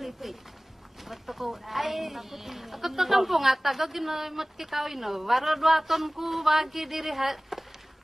lipit. Betul ko. Ay, Ako to kampung at tago ginamot kikawin no. Baro dua ton ku bagi diri ha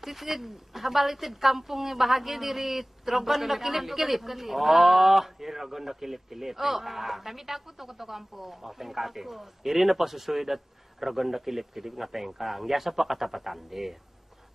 titid habalitid kampung bahagi diri trogon na kilip-kilip. Oh, iri ragon na kilip-kilip. Oh. Kami takut tuh ketua kampung. Oh, tengka ate. Iri na pasusuy at ragon na kilip-kilip nga tengka. Ang yasa pa katapatan di.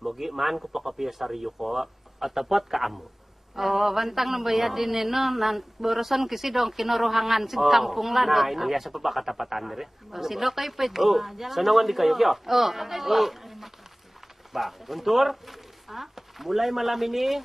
Mugi man ko pa kapiya sa riyo ko at tapat ka amo. Oh, bantang na bayad din eh, no. Nan, boroson kisi dong kinuruhangan si Oh, kampung Nah, ladot. ini yasa pa ba katapatan di. Oh, silo kay pwede. Oh, sanawan di kayo kyo. Oh, Oh. Ba, Guntur, mulai malam ini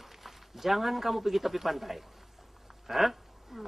jangan kamu pergi tepi pantai. Hah?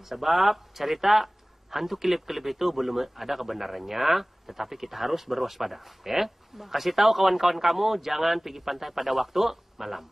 Sebab cerita hantu kilip-kilip itu belum ada kebenarannya, tetapi kita harus berwaspada. Ya? Kasih tahu kawan-kawan kamu jangan pergi pantai pada waktu malam.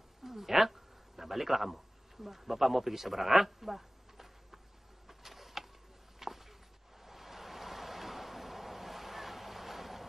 Ya? Nah, baliklah kamu. Bapak mau pergi seberang, ah?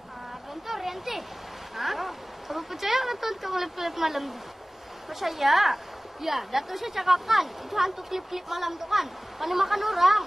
Ah, Guntur, Yanti. Hah? Kamu percaya nggak untuk klip-klip malam? Percaya. Ya, Dato saya cakapkan. Itu hantu klip-klip malam tuh kan. Mana makan orang.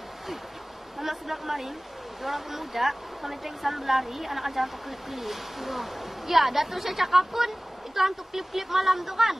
Mama sudah kemarin, seorang pemuda sampai pingsan berlari, anak aja hantu klip-klip. Ya, Dato saya cakap pun itu hantu klip-klip malam tuh kan.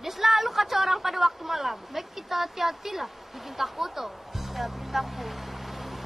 Dia selalu kacau orang pada waktu malam. Baik kita hati-hati lah, bikin takut tuh. Ya, bikin takut.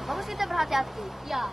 Bagus kita berhati-hati. Ya.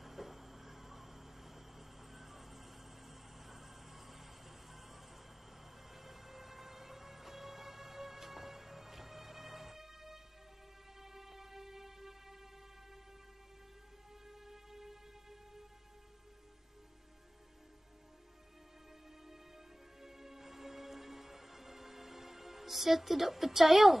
Saya tidak percaya.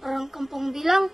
Orang kampung bilang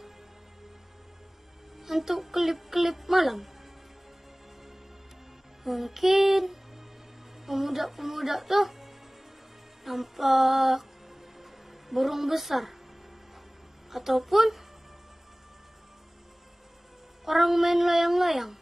untuk klip-klip malam. Mungkin pemuda-pemuda tuh nampak burung besar. Ataupun orang main layang-layang.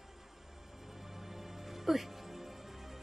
Wih,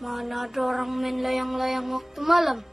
mana ada orang main layang-layang waktu malam?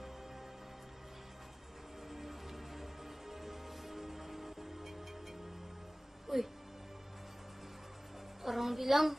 Bilang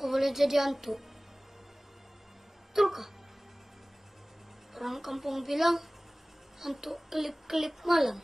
kau boleh jadi hantu. Betulkah? Orang kampung bilang hantu kelip-kelip malam.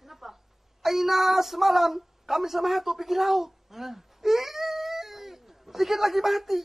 Kenapa? Aina semalam kami sama Hatu pergi laut. Ih, sedikit lagi mati.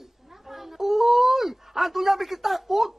Uy, hantunya bikin takut.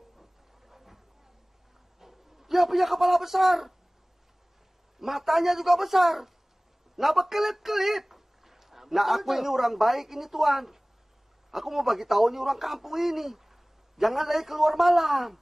Dia punya kepala besar. Matanya juga besar. Nah, berkelip-kelip. Nah, aku ini orang baik ini, Tuan. Aku mau bagi tahu ini orang kampung ini. Jangan lagi keluar malam.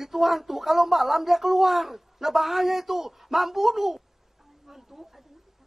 Itu hantu, kalau malam dia keluar. Nah, bahaya itu. Membunuh.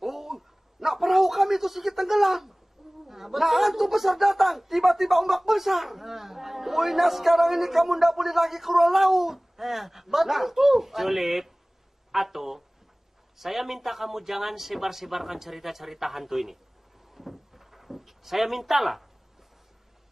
Oh, nak perahu kami itu sedikit tenggelam. Nah, hantu besar datang, tiba-tiba ombak besar. Woi, nah sekarang ini kamu ndak boleh lagi keluar laut. Nah, tuh. Julip, atau saya minta kamu jangan sebar-sebarkan cerita-cerita hantu ini. Saya mintalah.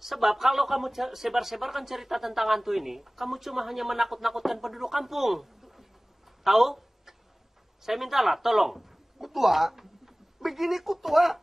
Sebab kalau kamu sebar-sebarkan cerita tentang hantu ini, kamu cuma hanya menakut-nakutkan penduduk kampung. Tahu? Saya mintalah, tolong. Kutua, begini kutua.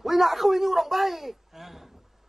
Woi, nah aku ini orang baik.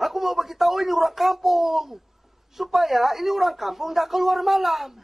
Aku mau bagi tahu ini orang kampung. Supaya ini orang kampung tidak keluar malam.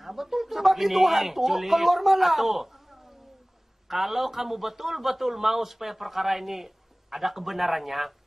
Sebab itu hantu Julip, keluar malam. Atuh. Kalau kamu betul-betul mau supaya perkara ini ada kebenarannya,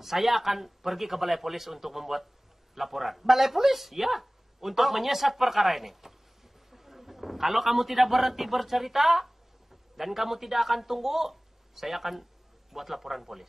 saya akan pergi ke balai polis untuk membuat laporan. Balai polis? Ya, untuk menyesat perkara ini. Kalau kamu tidak berhenti bercerita, Dan kamu tidak akan tunggu, saya akan buat laporan polis.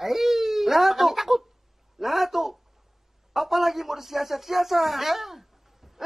Eh, Nah, kami tuh. takut? Nah tuh, apalagi mau disiasat-siasat. Ah,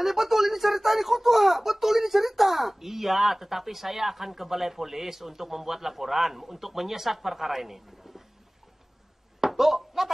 Ini betul ini cerita ini ketua, betul ini cerita. Iya, tetapi saya akan ke balai polis untuk membuat laporan, untuk menyiasat perkara ini.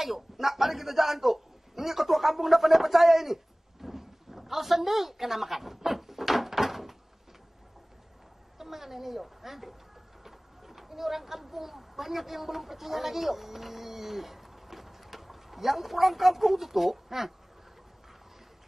Yuk? nak mari kita jalan tuh. Ini ketua kampung udah pandai percaya ini. Kau sendiri kena makan. Ke mana ini yuk? Hah? Ini orang kampung banyak yang belum percaya lagi yuk. Yang pulang kampung itu tuh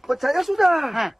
percaya sudah. Hah?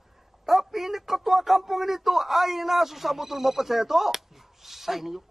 Tapi ini ketua kampung ini tuh Aina susah betul mau percaya tuh. Saya ini yuk.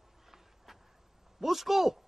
Bosku.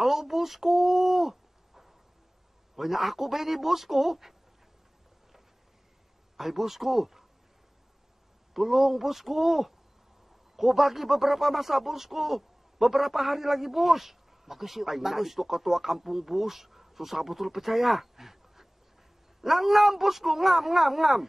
Halo bosku. Banyak aku ini bosku. Hai bosku. Tolong bosku. Kau bagi beberapa masa bosku. Beberapa hari lagi bos. Bagus yuk, Aina bagus. itu ketua kampung bos. Susah betul percaya. Nah, ngam bosku, ngam, ngam, ngam.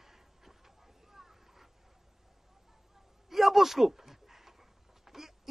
Iya bosku.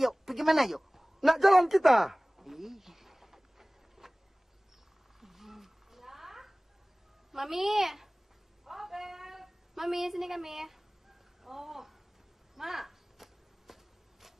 Yuk, pergi mana yuk? Nak jalan kita. Ih, Mami. Mami, sini kami. Oh, Ma.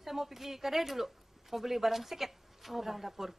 Saya mau pergi kedai dulu. Mau beli barang sedikit. Barang dapur.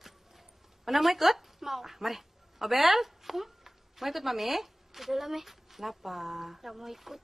Mana mau ikut? Mau. Ah, mari. Obel, Hmm? mau ikut Mami? Udah lah, Mi. Kenapa? Gak mau ikut.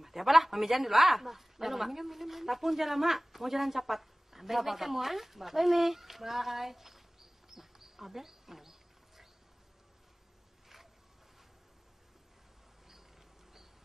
Mati apalah, Mami jalan dulu ah. Bah, Jalan, jalan, Mak. Mau jalan cepat. Baik-baik kamu, ah. Bye, Mi. Bye. Obel.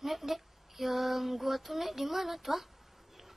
Nek, Nek, yang gua tuh Nek di mana tuh? ah?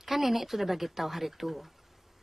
Kan nenek sudah bagi tahu hari itu.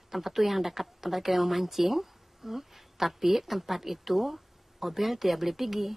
Tempat tuh yang dekat tempat kita memancing. Hmm? Tapi tempat itu Obel tidak boleh pergi.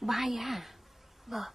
Bahaya. Bah,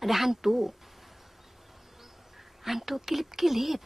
Ada hantu. Hantu kilip-kilip.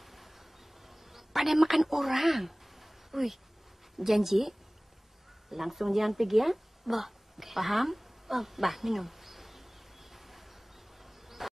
Pada makan orang. wih, Janji. Langsung jangan pergi ya. bah, Paham? Paham. Bah, minum.